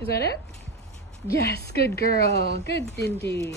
Is that it? Yes, good girl. Good Bindi.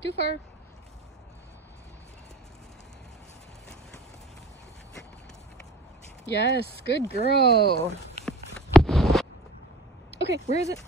Too far. Yes, good girl. Okay, where is it?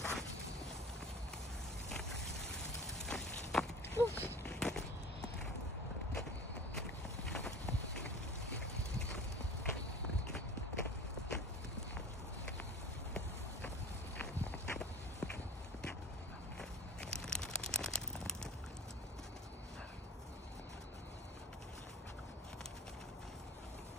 Oh.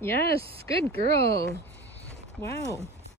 Yes, good girl. Wow.